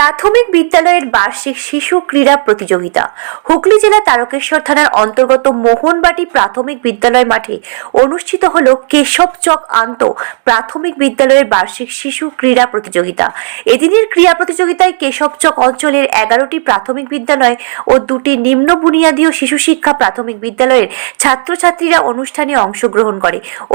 প্রাথমিক বিদ্যালয়ের বার্ষিক শিশু ক্রীড়া প্রতিযোগিতা। হুগলি জেলা তারকেশ্বর থানার অন্তর্গত মোহনবাটি প্রাথমিক বিদ্যালয় মাঠে অনুষ্ঠিত হল কেশব চক আন্ত প্রাথমিক বিদ্যালয়ের বার্ষিক শিশু ক্রীড়া প্রতিযোগিতা। এদিনের ক্রীড়া প্রতিযোগিতায় কেশব চক অঞ্চলের এগারোটি প্রাথমিক বিদ্যালয় ও দুটি নিম্ন বুনিয়াদী ও শিশু শিক্ষা প্রাথমিক বিদ্যালয়ের ছাত্রছাত্রীরা অনুষ্ঠানে অংশগ্রহণ করে।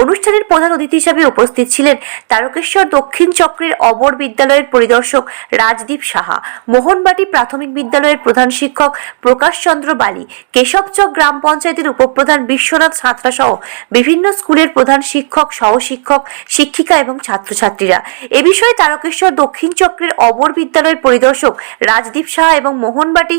অনুষ্ঠানের প্রধান অতিথি হিসাবে উপস্থিত ছিলেন তারকেশ্বর দক্ষিণ চক্রের অবর বিদ্যালয়ের পরিদর্শক রাজদীপ সাহা। মোহনবাটি প্রাথমিক বিদ্যালয়ের প্রধান শিক্ষক প্রকাশ চন্দ্র বালি, কেশবচক গ্রাম পঞ্চায়েতের উপপ্রধান বিশ্বনাথ সাঁতরা সহ বিভিন্ন স্কুলের প্রধান শিক্ষক, সহশিক্ষক, শিক্ষিকা এবং ছাত্রছাত্রীরা। এ বিষয়ে তারকেশ্বর দক্ষিণ চক্রের অবর বিদ্যালয়ের পরিদর্শক রাজদীপ সাহা এবং মোহনবাটি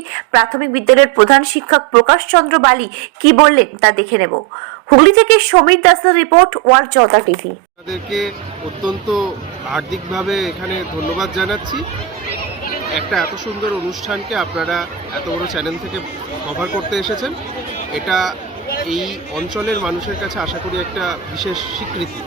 প্রাথমিক বিদ্যালয়ের প্রধান শিক্ষক প্রকাশ চন্দ্র বালি কি বললেন তা দেখে নেব। হুগলি থেকে সমীর দাসের রিপোর্ট, ওয়ার্ল্ড জনতা টিভি। আপনাদেরকে অত্যন্ত হার্দিকভাবে এখানে ধন্যবাদ জানাচ্ছি। একটা এত সুন্দর অনুষ্ঠানকে আপনারা এত বড় চ্যানেল থেকে কভার করতে এসেছেন, এটা এই অঞ্চলের মানুষের কাছে আশা করি একটা বিশেষ স্বীকৃতি।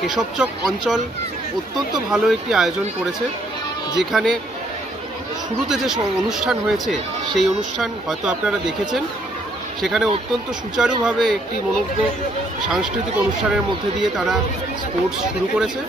কেশবচক অঞ্চল অত্যন্ত ভালো একটি আয়োজন করেছে, যেখানে শুরুতে যে অনুষ্ঠান হয়েছে, সেই অনুষ্ঠান হয়তো আপনারা দেখেছেন। সেখানে অত্যন্ত সুচারুভাবে একটি মনোজ্ঞ সাংস্কৃতিক অনুষ্ঠানের মধ্যে দিয়ে তারা স্পোর্টস শুরু করেছে।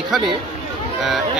এখানে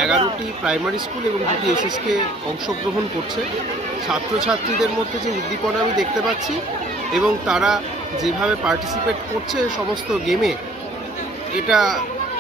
এগারোটি প্রাইমারি স্কুল এবং দুটি এসএসকে অংশগ্রহণ করছে। ছাত্রছাত্রীদের মধ্যে যে উদ্দীপনা আমি দেখতে পাচ্ছি এবং তারা যেভাবে পার্টিসিপেট করছে সমস্ত গেমে এটা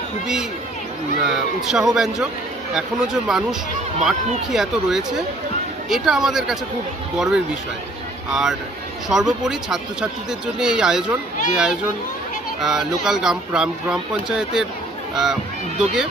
খুবই উৎসাহব্যঞ্জক। এখনও যে মানুষ মাঠমুখী এত রয়েছে, এটা আমাদের কাছে খুব গর্বের বিষয়। আর সর্বোপরি ছাত্রছাত্রীদের জন্য এই আয়োজন, যে আয়োজন লোকাল গ্রাম গ্রাম পঞ্চায়েতের উদ্যোগে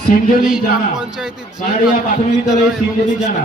গ্রাম জানা পঞ্চায়েতের যে পাহাড়িয়া প্রাথমিক বিদ্যালয়ে এবং জানা।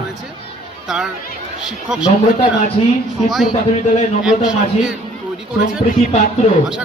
তার শিক্ষক নম্রতা মাঝি শিবপুর প্রাথমিক বিদ্যালয়ে নম্রতা মাঝি। তৈরি করেছেন। পাত্র আশা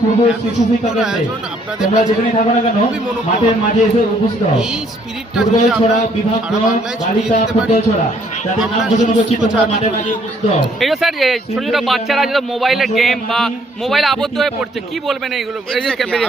পূর্ব এত শিশু শিক্ষা সুন্দর কেন্দ্রে আয়োজন আপনাদের তোমরা যেখানে থাকো না কেন খুবই মনোজ্ঞ মাঠের মাঝে এসে উপস্থিত এই স্পিরিটটা ফুটবল ছড়া আমরা বিভাগ সারা বাংলায় ছড়িয়ে বালিকা ফুটবল ছড়া। যাদের নাম ঘোষণা করছি তোমরা জাতি মাঝে উপস্থিত এই যে স্যার ছোট ছোট বাচ্চারা যেটা মোবাইলে গেম বা মোবাইলে আবদ্ধ হয়ে পড়ছে কি বলবেন এইগুলো?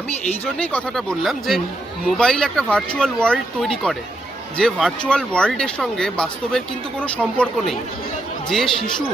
আমি এই জন্যই কথাটা বললাম যে মোবাইল একটা ভার্চুয়াল ওয়ার্ল্ড তৈরি করে যে ভার্চুয়াল ওয়ার্ল্ডের সঙ্গে বাস্তবের কিন্তু কোনো সম্পর্ক নেই। যে শিশু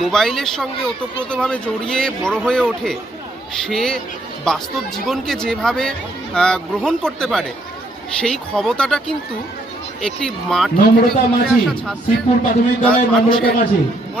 মোবাইলের সঙ্গে ওতপ্রোতভাবে জড়িয়ে বড় হয়ে ওঠে। সে বাস্তব জীবনকে যেভাবে গ্রহণ করতে পারে সেই ক্ষমতাটা কিন্তু একটি মাঠ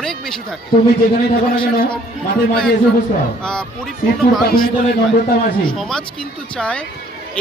অনেক বেশি থাকে। তুমি যেখানে না কেন মাঝে এসে উপস্থিত সমাজ কিন্তু চায়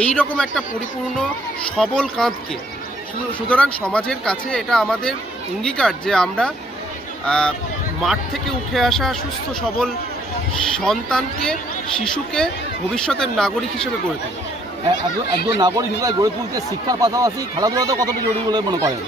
এই রকম একটা পরিপূর্ণ সবল কাঁধকে। সুতরাং সমাজের কাছে এটা আমাদের অঙ্গীকার যে আমরা মাঠ থেকে উঠে আসা সুস্থ সবল সন্তানকে শিশুকে ভবিষ্যতের নাগরিক হিসেবে গড়ে তুলি একজন একজন নাগরিক হিসেবে গড়ে তুলতে শিক্ষার পাশাপাশি খেলাধুলাতেও কতটা জরুরি বলে মনে করেন?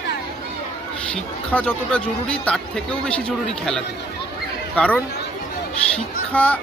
শিক্ষা যতটা জরুরি তার থেকেও বেশি জরুরি খেলাধুলা কারণ শিক্ষা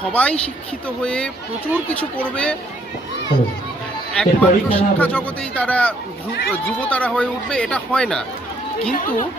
সবাই শিক্ষিত হয়ে প্রচুর কিছু করবে। খেলা শিক্ষা জগতেই তারা ধ্রু- ধ্রুবতারা হয়ে উঠবে এটা হয় না। কিন্তু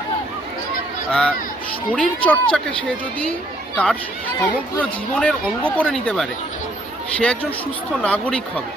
শরীর চর্চাকে সে যদি তার সমগ্র জীবনের অঙ্গ করে নিতে পারে, সে একজন সুস্থ নাগরিক হবে।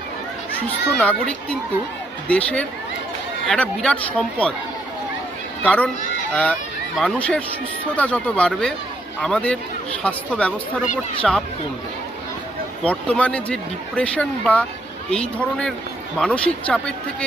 সুস্থ নাগরিক কিন্তু দেশের একটা বিরাট সম্পদ। কারণ মানুষের সুস্থতা যত বাড়বে, আমাদের স্বাস্থ্য ব্যবস্থার ওপর চাপ কমবে। বর্তমানে যে ডিপ্রেশন বা এই ধরনের মানসিক চাপের থেকে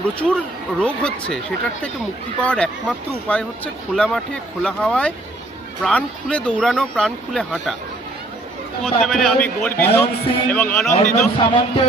প্রচুর রোগ হচ্ছে, সেটার থেকে মুক্তি পাওয়ার একমাত্র উপায় হচ্ছে খোলা মাঠে, খোলা হাওয়ায় প্রাণ খুলে দৌড়ানো, প্রাণ খুলে হাঁটা। করতে পেরে আমি গর্বিত এবং আনন্দিত।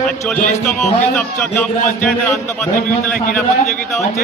আর চল্লিশতম অভিনবচক গ্রাম পঞ্চায়েতের আন্তঃপ্রাথমিক বিদ্যালয় ক্রীড়া প্রতিযোগিতা হচ্ছে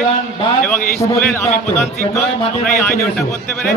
এবং এই স্কুলের আমি প্রধান শিক্ষক, আমরা এই আয়োজনটা করতে পেরে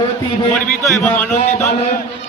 গর্বিত এবং আনন্দিত।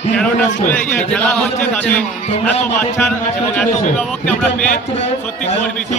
তেরোটা স্কুলে যে খেলা হচ্ছে, তাতে এত বাচ্চার এবং এত অভিভাবককে আমরা পেয়ে সত্যি গর্বিত।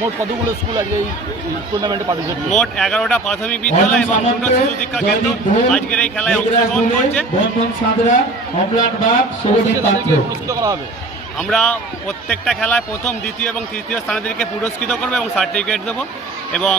মোট কতগুলো স্কুল আজকে এই টুর্নামেন্টে পার্টিসিপেট মোট এগারোটা প্রাথমিক বিদ্যালয় এবং দুটো শিশু শিক্ষা কেন্দ্র আজকের এই খেলায় অংশগ্রহণ করছে। বন্ধন সাঁতরা অম্লান বাগ সৌরদীপ পাত্র। পুরস্কৃত করা হবে। আমরা প্রত্যেকটা খেলায় প্রথম দ্বিতীয় এবং তৃতীয় স্থানাধিকারীকে পুরস্কৃত করব এবং সার্টিফিকেট দেবো এবং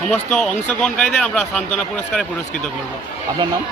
সমস্ত অংশগ্রহণকারীদের আমরা সান্ত্বনা পুরস্কারে পুরস্কৃত করব। আপনার নাম?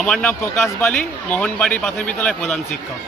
আমার নাম প্রকাশ বালি মোহনবাড়ি প্রাথমিক বিদ্যালয়ের প্রধান শিক্ষক।